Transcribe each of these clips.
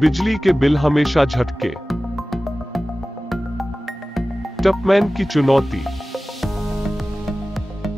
बिजली के बिल हमेशा झटके। टपमैन की चुनौती।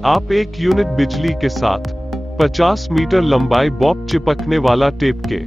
आप एक यूनिट बिजली के साथ 50 मीटर लंबाई बॉब चिपकने वाला टेप के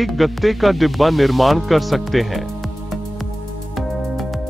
एक गत्ते का डिब्बा निर्माण कर सकते हैं।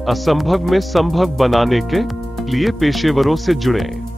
असंभव में संभव बनाने के लिए पेशेवरों से जुड़ें।